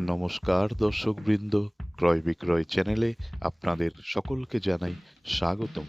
নমস্কার, দর্শকবৃন্দ, ক্রয় বিক্রয় চ্যানেলে আপনাদের সকলকে জানাই স্বাগতম।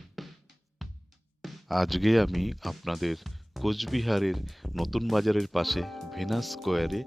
আজকে আমি আপনাদের কোচবিহারের নতুন বাজারের পাশে ভেনাস স্কোয়ারে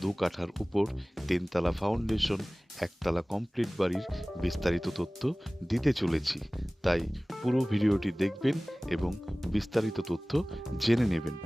দু কাঠার উপর তিনতলা ফাউন্ডেশন, একতলা কমপ্লিট বাড়ির বিস্তারিত তথ্য দিতে চলেছি। তাই পুরো ভিডিওটি দেখবেন এবং বিস্তারিত তথ্য জেনে নেবেন।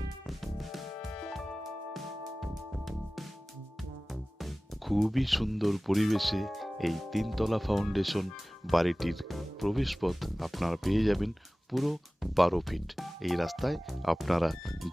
খুবই সুন্দর পরিবেশে এই তিনতলা ফাউন্ডেশন বাড়িটির প্রবেশপথ আপনারা পেয়ে যাবেন পুরো বারো ফিট এই রাস্তায় আপনারা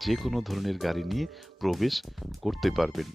যে কোনো ধরনের গাড়ি নিয়ে প্রবেশ করতে পারবেন।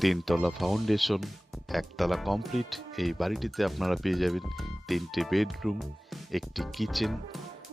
তিনতলা ফাউন্ডেশন একতলা কমপ্লিট এই বাড়িটিতে আপনারা পেয়ে যাবেন তিনটি বেডরুম একটি কিচেন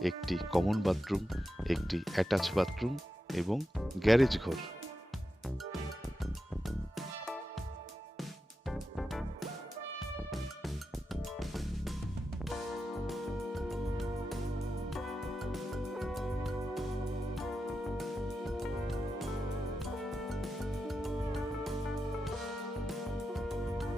একটি কমন বাথরুম একটি অ্যাটাচ বাথরুম এবং গ্যারেজ ঘর।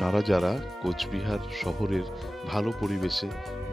আপনারা যারা কোচবিহার শহরের ভালো পরিবেশে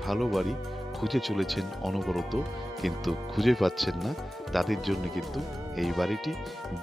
ভালো বাড়ি খুঁজে চলেছেন অনবরত, কিন্তু খুঁজে পাচ্ছেন না, তাদের জন্য কিন্তু এই বাড়িটি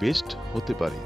বেস্ট হতে পারে।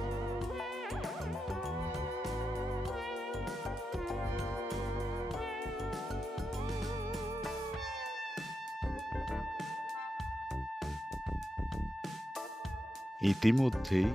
ইতিমধ্যেই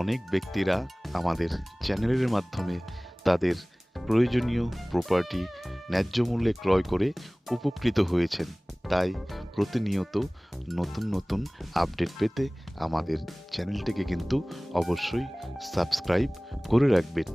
অনেক ব্যক্তিরা আমাদের চ্যানেলের মাধ্যমে তাদের প্রয়োজনীয় প্রপার্টি ন্যায্য মূল্যে ক্রয় করে উপকৃত হয়েছেন। তাই প্রতিনিয়ত নতুন নতুন আপডেট পেতে আমাদের চ্যানেলটিকে কিন্তু অবশ্যই সাবস্ক্রাইব করে রাখবেন।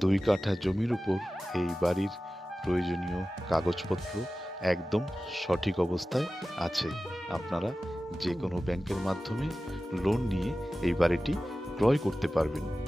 দুই কাঠা জমির উপর এই বাড়ির প্রয়োজনীয় কাগজপত্র একদম সঠিক অবস্থায় আছে। আপনারা যে কোনো ব্যাংকের মাধ্যমে লোন নিয়ে এই বাড়িটি ক্রয় করতে পারবেন।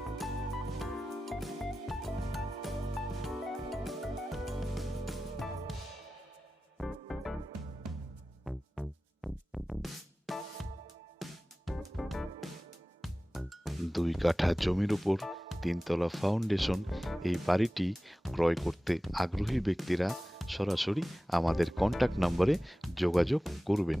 দুই কাঠা জমির উপর তিনতলা ফাউন্ডেশন এই বাড়িটি ক্রয় করতে আগ্রহী ব্যক্তিরা সরাসরি আমাদের কন্ট্যাক্ট নম্বরে যোগাযোগ করবেন।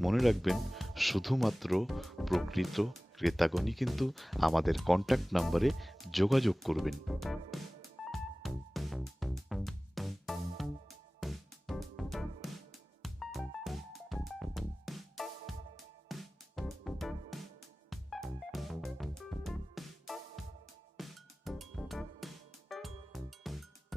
মনে রাখবেন, শুধুমাত্র প্রকৃত ক্রেতাগণই কিন্তু আমাদের কন্ট্যাক্ট নম্বরে যোগাযোগ করবেন।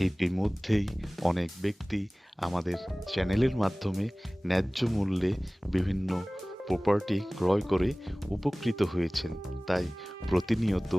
ইতিমধ্যেই অনেক ব্যক্তি আমাদের চ্যানেলের মাধ্যমে ন্যায্য মূল্যে বিভিন্ন প্রপার্টি ক্রয় করে উপকৃত হয়েছেন। তাই প্রতিনিয়ত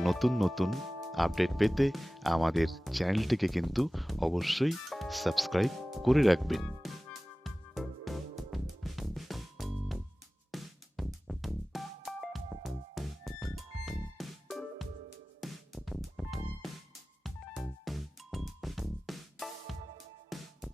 নতুন নতুন আপডেট পেতে আমাদের চ্যানেলটিকে কিন্তু অবশ্যই সাবস্ক্রাইব করে রাখবেন।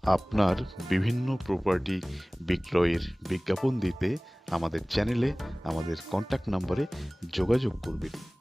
আপনার বিভিন্ন প্রপার্টি বিক্রয়ের বিজ্ঞাপন দিতে আমাদের চ্যানেলে আমাদের কন্ট্যাক্ট নম্বরে যোগাযোগ করবেন।